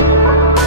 잘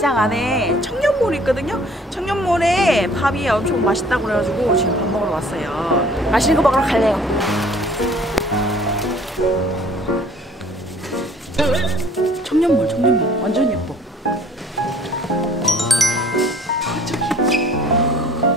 시장 안에 청년몰이 있거든요. 청년몰에 밥이 엄청 맛있다고 그래가지고 지금 밥 먹으러 왔어요. 맛있는 거 먹으러 갈래요. 청년몰, 청년몰 완전 예뻐.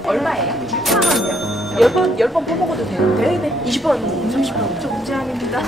얼마예요? 6만 원이요. 열번 열번 퍼먹어도 돼요? 네네. 20원, 30원 좀 문제 아닙니다.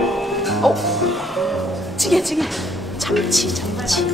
어, 찌개, 찌개. 참치, 참치,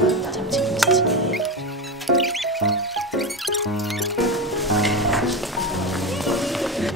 김치찌개.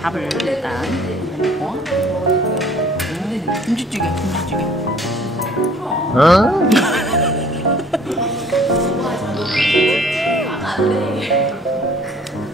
밥을 일단 먹고 음, 김치찌개, 김치찌개.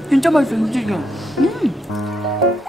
진짜 맛있어, 김치찌개. 음.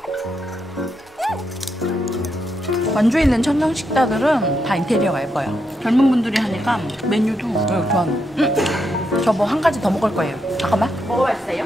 완주에 있는 청년 식당들은 다 인테리어가 예뻐요. 젊은 분들이 하니까 메뉴도 어, 좋아하는. 음. 저뭐 한 가지 더 먹을 거예요. 잠깐만. 먹어봤어요?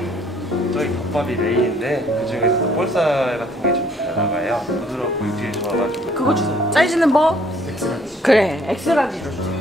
저희 덮밥이 메인인데 그 중에서도 볼살 같은 게 좀 잘 나가요. 부드럽고 육질이 좋아가지고 그거 주세요. 사이즈는 뭐? X large. 그래, X large로 주세요.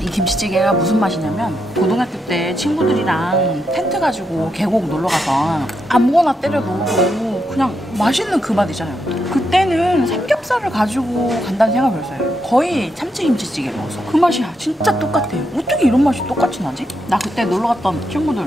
이 김치찌개가 무슨 맛이냐면 고등학교 때 친구들이랑 텐트 가지고 계곡 놀러 가서 아무거나 때려 넣어도 그냥 맛있는 그 맛이잖아요. 그때는 삼겹살을 가지고 간다는 생각을 했어요. 거의 참치 김치찌개 먹었어. 그 맛이야. 진짜 똑같아요. 어떻게 이런 맛이 똑같이 나지? 나 그때 놀러 갔던 친구들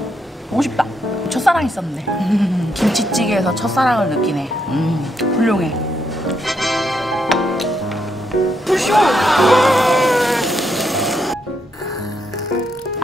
보고 싶다. 첫사랑 있었는데 김치찌개에서 첫사랑을 느끼네. 음, 훌륭해.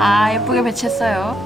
아 예쁘게 배치했어요.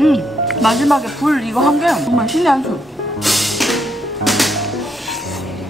음 마지막에 불 이거 한게 정말 신의 한 수.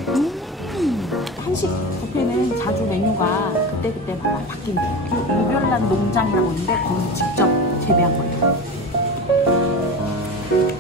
음, 한식 뷔페는 자주 메뉴가 그때 그때 마다 바뀐대요. 그 유별난 농장이라고 있는데 거기서 직접 재배한 거예요.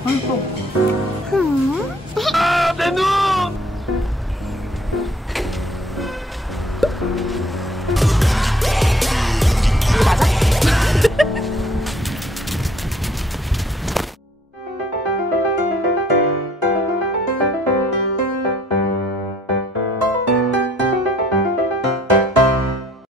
아니 또